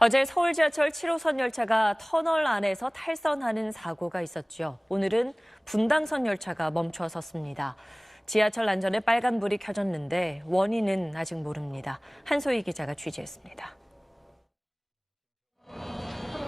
어제 서울 지하철 7호선 열차가 터널 안에서 탈선하는 사고가 있었죠. 오늘은 분당선 열차가 멈춰 섰습니다. 지하철 안전에 빨간불이 켜졌는데 원인은 아직 모릅니다. 한소희 기자가 취재했습니다.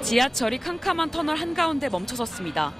지하철이 캄캄한 터널 한가운데 멈춰섰습니다.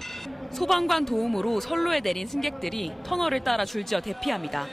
소방관 도움으로 선로에 내린 승객들이 터널을 따라 줄지어 대피합니다.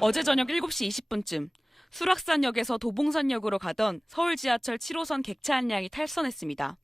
어제 저녁 7시 20분쯤 수락산역에서 도봉산역으로 가던 서울 지하철 7호선 객차 한 량이 탈선했습니다.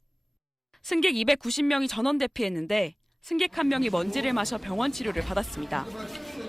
승객 290명이 전원 대피했는데 승객 한 명이 먼지를 마셔 병원 치료를 받았습니다.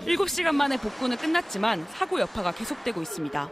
7시간 만에 복구는 끝났지만 사고 여파가 계속되고 있습니다.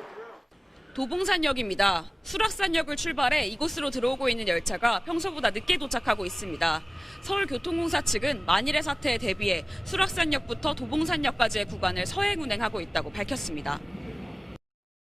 도봉산역입니다. 수락산역을 출발해 이곳으로 들어오고 있는 열차가 평소보다 늦게 도착하고 있습니다. 서울교통공사 측은 만일의 사태에 대비해 수락산역부터 도봉산역까지의 구간을 서행 운행하고 있다고 밝혔습니다.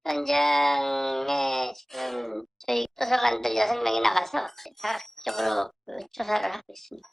현장에 지금 저희 도서관들 여섯 명이 나가서 자각적으로 그 조사를 하고 있습니다.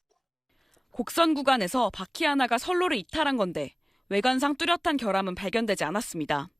곡선 구간에서 바퀴 하나가 선로를 이탈한 건데 외관상 뚜렷한 결함은 발견되지 않았습니다.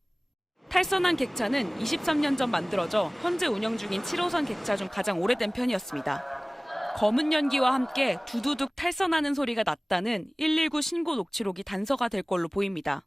탈선한 객차는 23년 전 만들어져 현재 운영 중인 7호선 객차 중 가장 오래된 편이었습니다. 검은 연기와 함께 두두둑 탈선하는 소리가 났다는 119 신고 녹취록이 단서가 될 걸로 보입니다.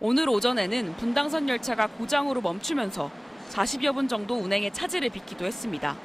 오늘 오전에는 분당선 열차가 고장으로 멈추면서 40여 분 정도 운행에 차질을 빚기도 했습니다.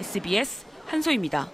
SBS 한소입니다.